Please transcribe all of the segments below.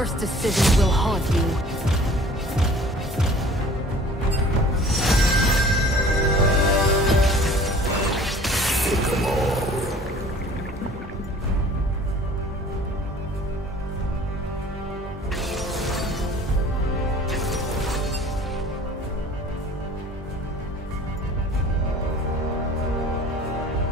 worst decisions will haunt you.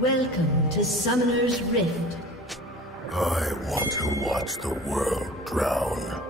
Welcome to Summoner's Rift. I want to watch the world drown.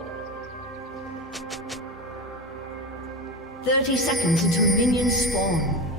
30 seconds until minions spawn.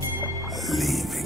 Leaving.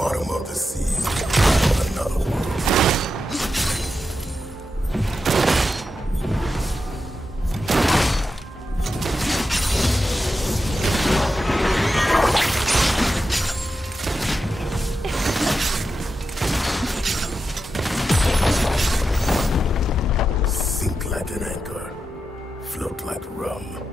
Bottom of the sea. Another world.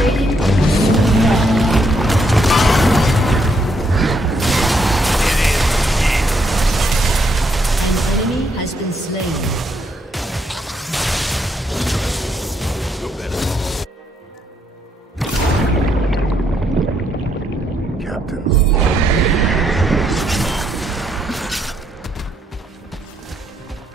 Turret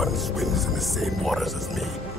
one swims in the same waters as me.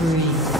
Breathe.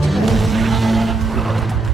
すごい。